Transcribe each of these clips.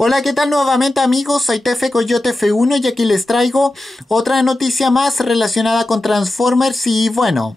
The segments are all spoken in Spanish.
Hola, ¿qué tal nuevamente amigos? Soy Tefe Coyote F1 y aquí les traigo otra noticia más relacionada con Transformers y bueno,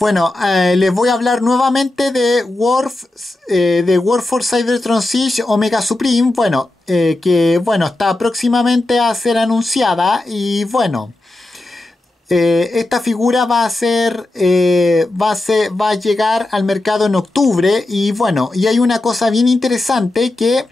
bueno, eh, les voy a hablar nuevamente de Warf, eh, de War for Cybertron Siege Omega Supreme, bueno, eh, que bueno, está próximamente a ser anunciada y bueno, esta figura va a ser, va a ser, va a llegar al mercado en octubre y bueno, y hay una cosa bien interesante que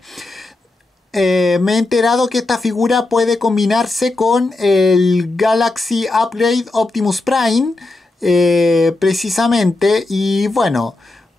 eh, me he enterado que esta figura puede combinarse con el Galaxy Upgrade Optimus Prime, eh, precisamente. Y bueno,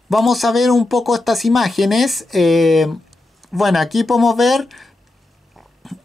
vamos a ver un poco estas imágenes. Eh, bueno, aquí podemos ver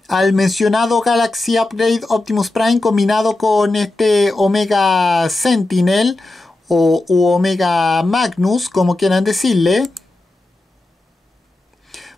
al mencionado Galaxy Upgrade Optimus Prime combinado con este Omega Sentinel o Omega Magnus, como quieran decirle.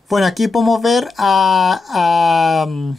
Bueno, aquí podemos ver al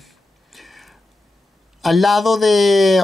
lado de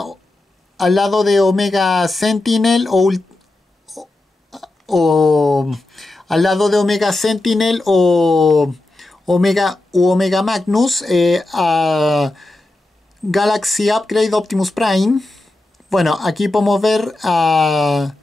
al lado de Omega Sentinel o, al lado de Omega Sentinel o Omega Omega Magnus eh, a Galaxy Upgrade Optimus Prime. Bueno, aquí podemos ver a,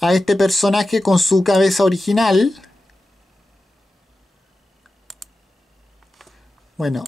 a este personaje con su cabeza original. Bueno.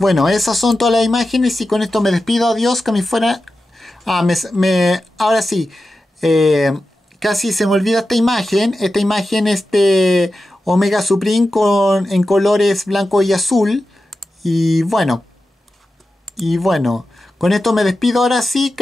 Bueno, esas son todas las imágenes y con esto me despido. Adiós, que me fuera... Ah, me, ahora sí. Eh, casi se me olvida esta imagen. Esta imagen es de Omega Supreme con, en colores blanco y azul. Y bueno. Y bueno. Con esto me despido ahora sí.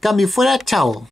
cambio fuera. Chao.